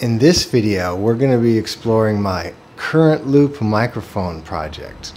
In this video, we're going to be exploring my current loop microphone project.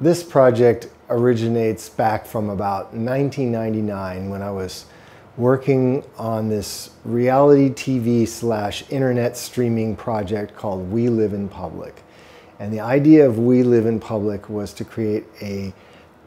This project originates back from about 1999 when I was working on this reality TV slash internet streaming project called We Live in Public. And the idea of We Live in Public was to create a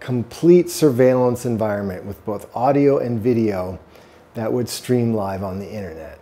complete surveillance environment with both audio and video that would stream live on the internet.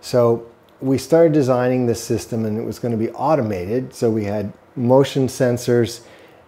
So we started designing this system and it was going to be automated. So we had motion sensors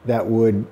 that would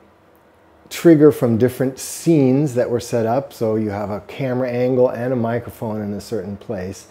trigger from different scenes that were set up. So you have a camera angle and a microphone in a certain place.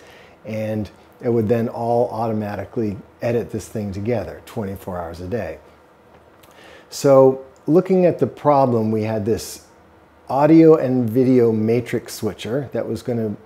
And it would then all automatically edit this thing together 24 hours a day. So looking at the problem, we had this audio and video matrix switcher that was going to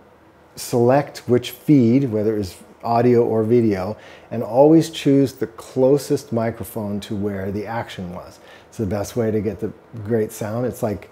select which feed, whether it was audio or video, and always choose the closest microphone to where the action was. It's the best way to get the great sound. It's like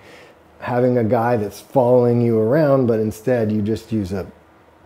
having a guy that's following you around, but instead you just use a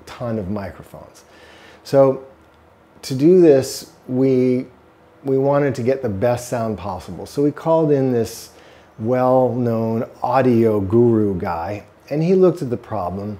ton of microphones. So to do this, we, we wanted to get the best sound possible. So we called in this well-known audio guru guy, and he looked at the problem,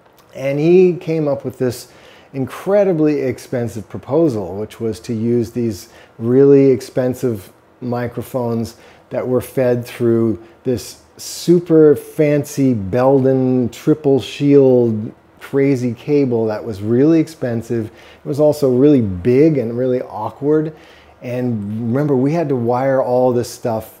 and he came up with this incredibly expensive proposal, which was to use these really expensive microphones that were fed through this super fancy Belden triple shield crazy cable that was really expensive. It was also really big and really awkward. And remember, we had to wire all this stuff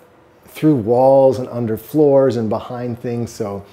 through walls and under floors and behind things. So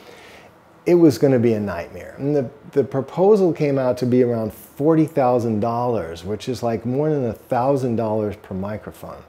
it was going to be a nightmare. And the, the proposal came out to be around $40,000, which is like more than $1,000 per microphone.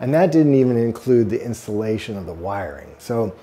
And that didn't even include the installation of the wiring. So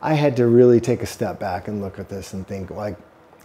I had to really take a step back and look at this and think like,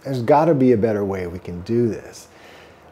there's got to be a better way we can do this.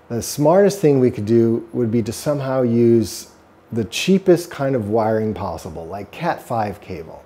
The smartest thing we could do would be to somehow use the cheapest kind of wiring possible, like Cat5 cable.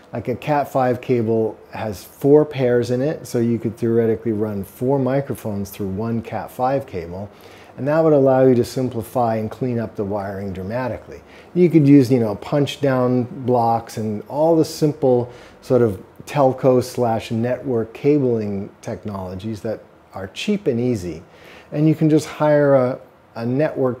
Like a Cat5 cable has four pairs in it, so you could theoretically run four microphones through one Cat5 cable, and that would allow you to simplify and clean up the wiring dramatically. You could use, you know, punch down blocks and all the simple sort of telco slash network cabling technologies that are cheap and easy. And you can just hire a, a network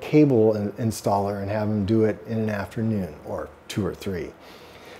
cable in, installer and have them do it in an afternoon or two or three.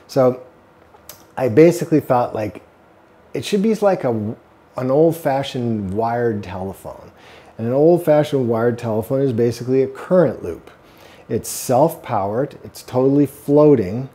So I basically thought like it should be like a, an old fashioned wired telephone. And an old fashioned wired telephone is basically a current loop. It's self powered, it's totally floating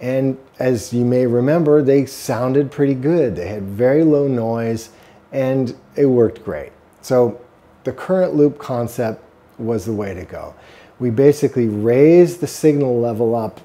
and as you may remember, they sounded pretty good. They had very low noise and it worked great. So the current loop concept was the way to go. We basically raised the signal level up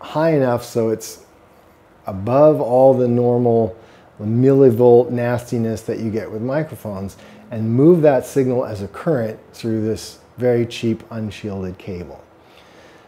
high enough so it's above all the normal millivolt nastiness that you get with microphones and move that signal as a current through this very cheap unshielded cable.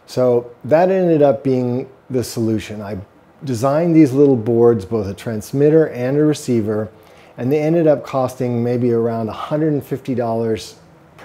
So that ended up being the solution. I designed these little boards, both a transmitter and a receiver, and they ended up costing maybe around $150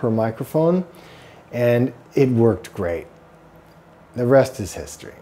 per microphone, and it worked great. The rest is history.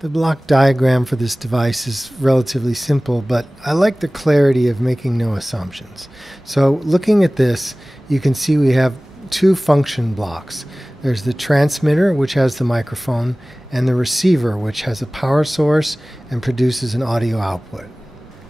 The block diagram for this device is relatively simple, but I like the clarity of making no assumptions. So looking at this, you can see we have two function blocks. There's the transmitter, which has the microphone, and the receiver, which has a power source and produces an audio output.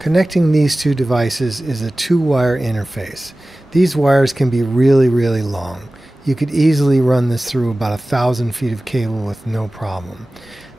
Connecting these two devices is a two-wire interface. These wires can be really, really long. You could easily run this through about a thousand feet of cable with no problem.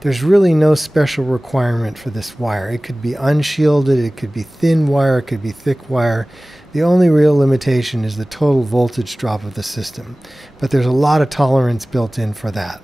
There's really no special requirement for this wire. It could be unshielded, it could be thin wire, it could be thick wire. The only real limitation is the total voltage drop of the system, but there's a lot of tolerance built in for that.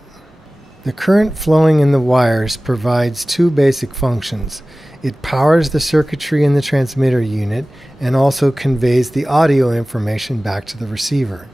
The current flowing in the wires provides two basic functions. It powers the circuitry in the transmitter unit and also conveys the audio information back to the receiver.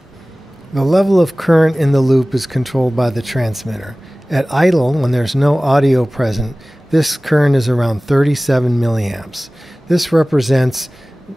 The level of current in the loop is controlled by the transmitter. At idle, when there's no audio present, this current is around 37 milliamps. This represents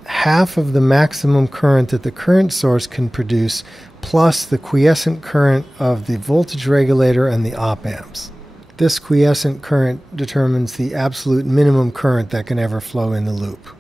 half of the maximum current that the current source can produce plus the quiescent current of the voltage regulator and the op amps. This quiescent current determines the absolute minimum current that can ever flow in the loop.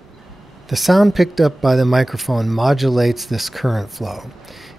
The sound picked up by the microphone modulates this current flow.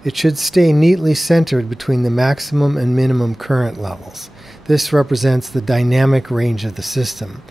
It should stay neatly centered between the maximum and minimum current levels. This represents the dynamic range of the system.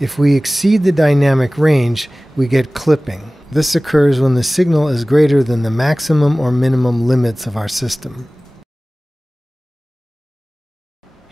If we exceed the dynamic range, we get clipping. This occurs when the signal is greater than the maximum or minimum limits of our system.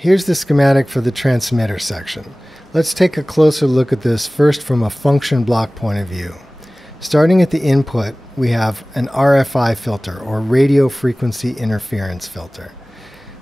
Here's the schematic for the transmitter section. Let's take a closer look at this first from a function block point of view. Starting at the input, we have an RFI filter or radio frequency interference filter.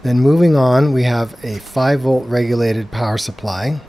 Then moving on, we have a 5 volt regulated power supply,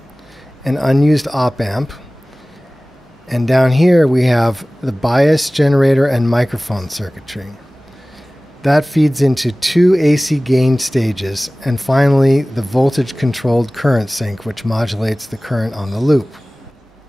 an unused op amp, and down here we have the bias generator and microphone circuitry. That feeds into two AC gain stages, and finally the voltage controlled current sink, which modulates the current on the loop.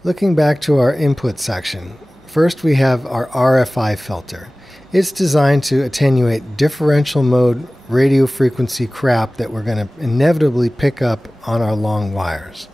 Looking back to our input section, first we have our RFI filter. It's designed to attenuate differential mode radio frequency crap that we're going to inevitably pick up on our long wires.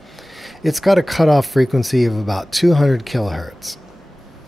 It's got a cutoff frequency of about 200 kilohertz.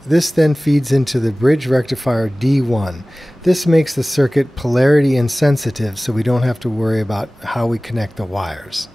This then feeds into the bridge rectifier D1. This makes the circuit polarity insensitive so we don't have to worry about how we connect the wires.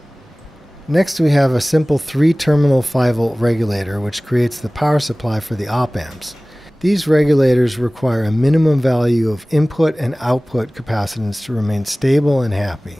Next we have a simple 3-terminal 5-volt regulator which creates the power supply for the op amps. These regulators require a minimum value of input and output capacitance to remain stable and happy.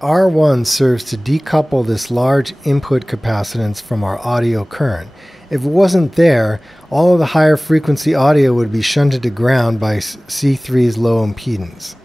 R1 serves to decouple this large input capacitance from our audio current. If it wasn't there, all of the higher frequency audio would be shunted to ground by C3's low impedance.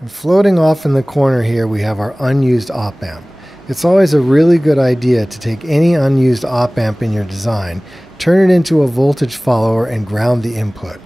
And floating off in the corner here, we have our unused op amp. It's always a really good idea to take any unused op amp in your design, turn it into a voltage follower, and ground the input.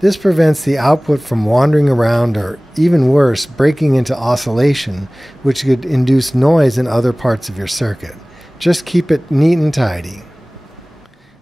This prevents the output from wandering around or, even worse, breaking into oscillation, which could induce noise in other parts of your circuit. Just keep it neat and tidy.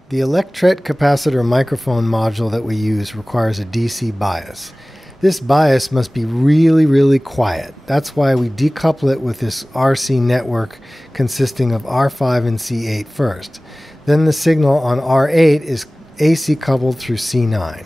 The Electret capacitor microphone module that we use requires a DC bias. This bias must be really, really quiet. That's why we decouple it with this RC network consisting of R5 and C8 first. Then the signal on R8 is AC coupled through C9.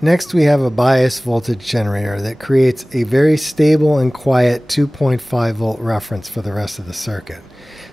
Next, we have a bias voltage generator that creates a very stable and quiet 2.5 volt reference for the rest of the circuit.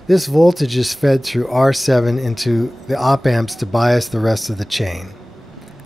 This voltage is fed through R7 into the op amps to bias the rest of the chain.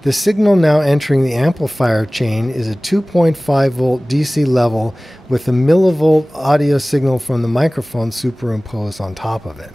The signal now entering the amplifier chain is a 2.5 volt DC level with a millivolt audio signal from the microphone superimposed on top of it.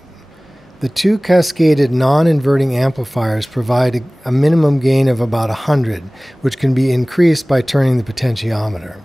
The two cascaded non-inverting amplifiers provide a, minimum gain of about 100, which can be increased by turning the potentiometer.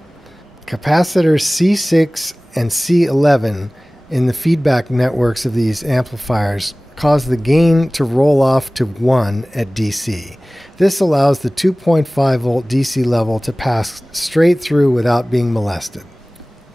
Capacitors C6 and C11 in the feedback networks of these amplifiers cause the gain to roll off to 1 at DC. This allows the 2.5 volt DC level to pass straight through without being molested.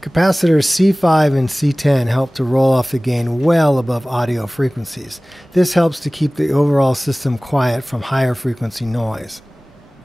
Capacitors C5 and C10 help to roll off the gain well above audio frequencies. This helps to keep the overall system quiet from higher frequency noise.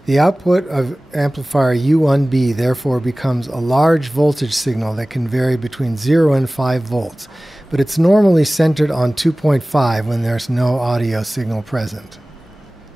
The output of amplifier U1B therefore becomes a large voltage signal that can vary between 0 and 5 volts, but it's normally centered on 2.5 when there's no audio signal present.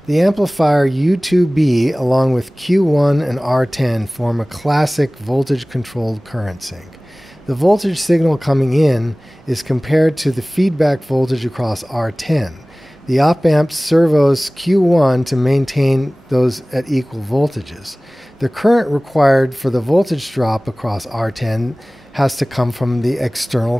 The amplifier U2B along with Q1 and R10 form a classic voltage controlled current sink. The voltage signal coming in is compared to the feedback voltage across R10. The op amp servos Q1 to maintain those at equal voltages. The current required for the voltage drop across R10 has to come from the external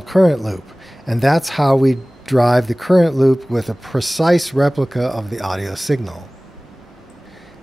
current loop, and that's how we drive the current loop with a precise replica of the audio signal.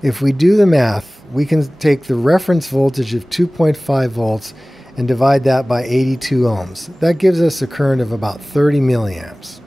If we do the math, we can take the reference voltage of 2.5 volts and divide that by 82 ohms. That gives us a current of about 30 milliamps.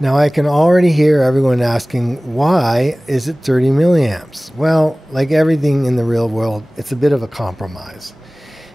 Now I can already hear everyone asking, why is it 30 milliamps? Well, like everything in the real world, it's a bit of a compromise.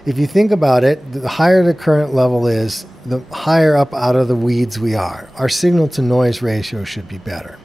If you think about it, the higher the current level is, the higher up out of the weeds we are. Our signal to noise ratio should be better.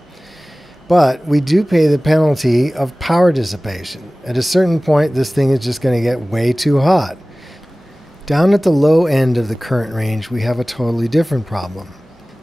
But we do pay the penalty of power dissipation. At a certain point, this thing is just going to get way too hot. Down at the low end of the current range, we have a totally different problem.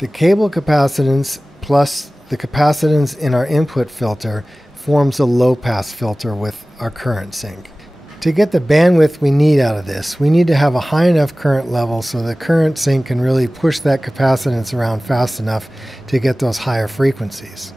The cable capacitance plus the capacitance in our input filter forms a low pass filter with our current sink. To get the bandwidth we need out of this, we need to have a high enough current level so the current sink can really push that capacitance around fast enough to get those higher frequencies.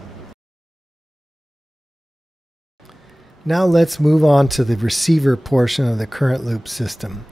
Now let's move on to the receiver portion of the current loop system.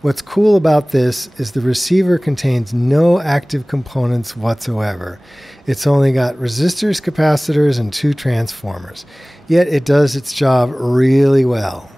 What's cool about this is the receiver contains no active components whatsoever. It's only got resistors, capacitors, and two transformers. Yet it does its job really well.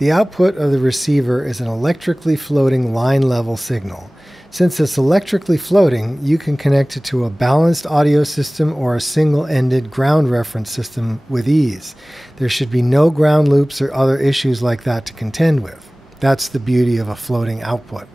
The output of the receiver is an electrically floating line level signal. Since it's electrically floating, you can connect it to a balanced audio system or a single ended ground reference system with ease. There should be no ground loops or other issues like that to contend with. That's the beauty of a floating output.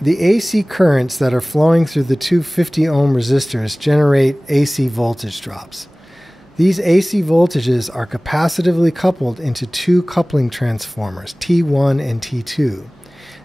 The AC currents that are flowing through the two 50 ohm resistors generate AC voltage drops. These AC voltages are capacitively coupled into two coupling transformers, T1 and T2.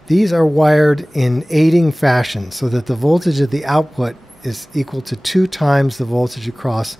These are wired in aiding fashion so that the voltage at the output is equal to two times the voltage across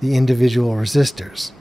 the individual resistors.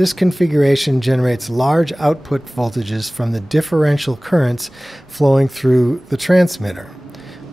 This configuration generates large output voltages from the differential currents flowing through the transmitter.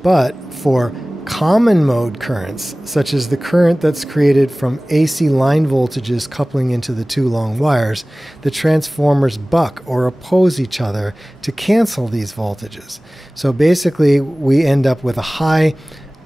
But for common mode currents, such as the current that's created from AC line voltages coupling into the two long wires, the transformers buck or oppose each other to cancel these voltages. So basically, we end up with a high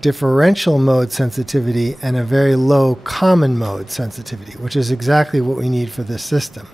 differential mode sensitivity and a very low common mode sensitivity, which is exactly what we need for this system.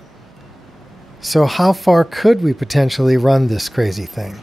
So how far could we potentially run this crazy thing?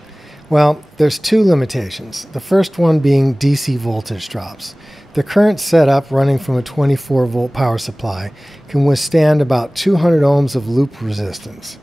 Well, there's two limitations. The first one being DC voltage drops. The current setup running from a 24 volt power supply can withstand about 200 ohms of loop resistance.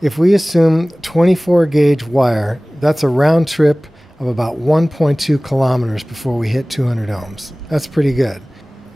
If we assume 24 gauge wire, that's a round trip of about 1.2 kilometers before we hit 200 ohms. That's pretty good.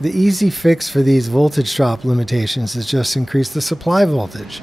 The easy fix for these voltage drop limitations is just increase the supply voltage.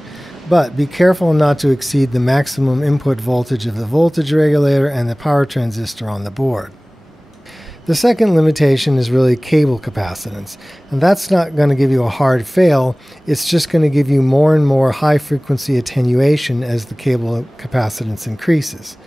But be careful not to exceed the maximum input voltage of the voltage regulator and the power transistor on the board. The second limitation is really cable capacitance, and that's not going to give you a hard fail, it's just going to give you more and more high frequency attenuation as the cable capacitance increases.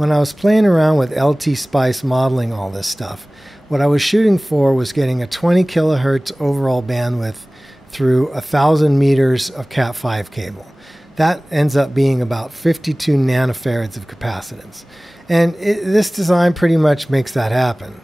When I was playing around with LT Spice modeling all this stuff, what I was shooting for was getting a 20 kilohertz overall bandwidth through a thousand meters of Cat5 cable. That ends up being about 52 nanofarads of capacitance. And it, this design pretty much makes that happen.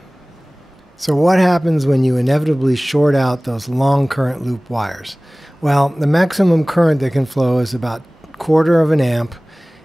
So what happens when you inevitably short out those long current loop wires? Well, the maximum current that can flow is about quarter of an amp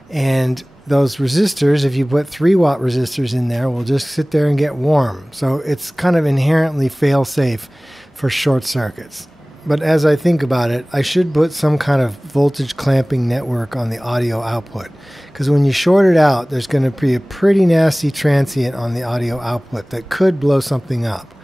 and those resistors, if you put 3 watt resistors in there, will just sit there and get warm. So it's kind of inherently fail safe for short circuits. But as I think about it, I should put some kind of voltage clamping network on the audio output. Because when you short it out, there's going to be a pretty nasty transient on the audio output that could blow something up.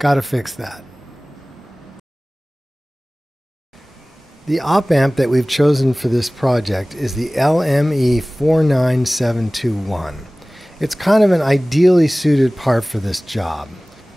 Got to fix that. The op amp that we've chosen for this project is the LME 49721. It's kind of an ideally suited part for this job.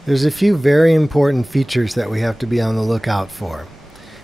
There's a few very important features that we have to be on the lookout for.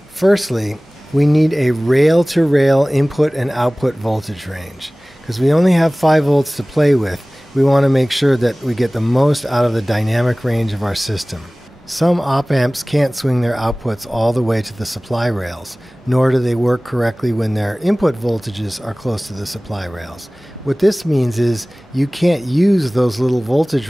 Firstly, we need a rail to rail input and output voltage range. Because we only have 5 volts to play with, we want to make sure that we get the most out of the dynamic range of our system. Some op amps can't swing their outputs all the way to the supply rails, nor do they work correctly when their input voltages are close to the supply rails. What this means is you can't use those little voltage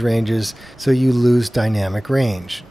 ranges, so you lose dynamic range.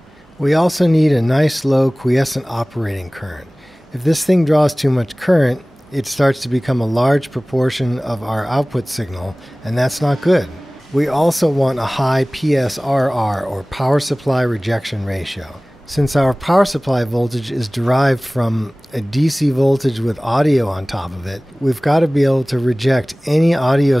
We also need a nice low quiescent operating current. If this thing draws too much current, it starts to become a large proportion of our output signal, and that's not good. We also want a high PSRR or power supply rejection ratio. Since our power supply voltage is derived from a DC voltage with audio on top of it, we've got to be able to reject any audio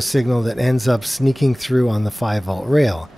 signal that ends up sneaking through on the 5 volt rail.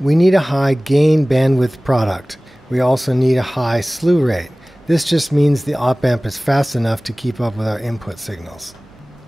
We need a high gain bandwidth product. We also need a high slew rate. This just means the op amp is fast enough to keep up with our input signals.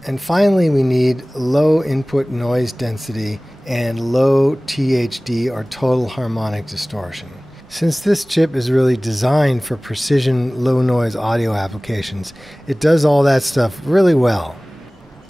And finally, we need low input noise density and low THD or total harmonic distortion. Since this chip is really designed for precision low noise audio applications, it does all that stuff really well.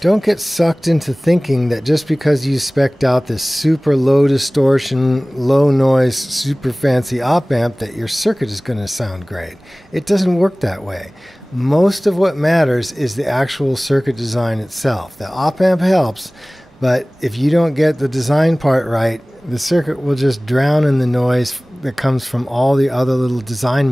Don't get sucked into thinking that just because you specced out this super low distortion, low noise, super fancy op amp that your circuit is going to sound great. It doesn't work that way. Most of what matters is the actual circuit design itself. The op amp helps, but if you don't get the design part right, the circuit will just drown in the noise that comes from all the other little design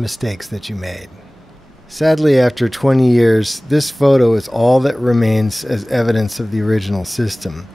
mistakes that you made. Sadly, after 20 years, this photo is all that remains as evidence of the original system.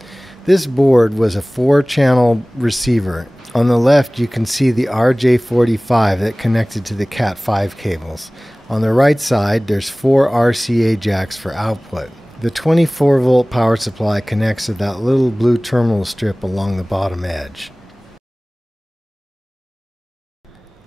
This board was a four channel receiver. On the left, you can see the RJ45 that connected to the Cat5 cables. On the right side, there's four RCA jacks for output. The 24 volt power supply connects to that little blue terminal strip along the bottom edge.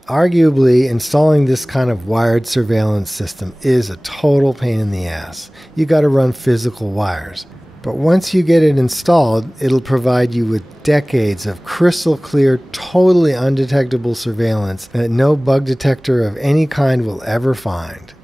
Arguably, installing this kind of wired surveillance system is a total pain in the ass. You gotta run physical wires. But once you get it installed, it'll provide you with decades of crystal clear, totally undetectable surveillance that no bug detector of any kind will ever find.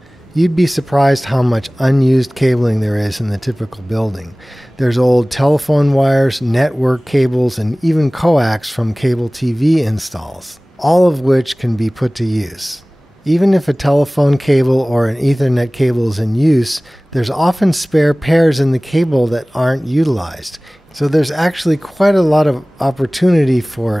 You'd be surprised how much unused cabling there is in the typical building. There's old telephone wires, network cables, and even coax from cable TV installs all of which can be put to use. Even if a telephone cable or an Ethernet cable is in use, there's often spare pairs in the cable that aren't utilized. So there's actually quite a lot of opportunity for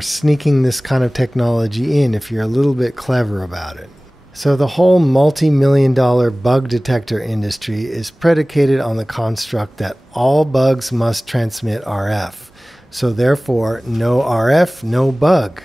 sneaking this kind of technology in if you're a little bit clever about it. So the whole multi million dollar bug detector industry is predicated on the construct that all bugs must transmit RF. So therefore, no RF, no bug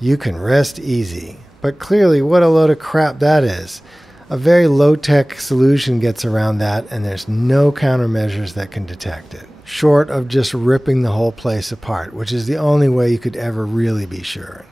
you can rest easy. But clearly, what a load of crap that is. A very low tech solution gets around that, and there's no countermeasures that can detect it, short of just ripping the whole place apart, which is the only way you could ever really be sure.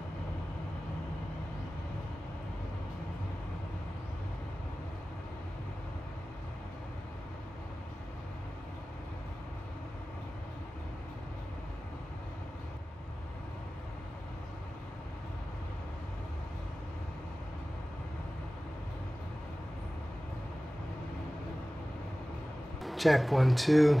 Check one, two,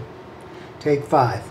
take five.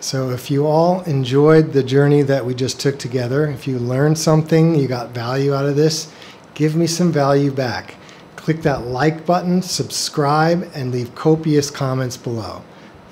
So if you all enjoyed the journey that we just took together, if you learned something, you got value out of this, give me some value back. Click that like button, subscribe, and leave copious comments below.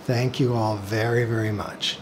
Thank you all very, very much.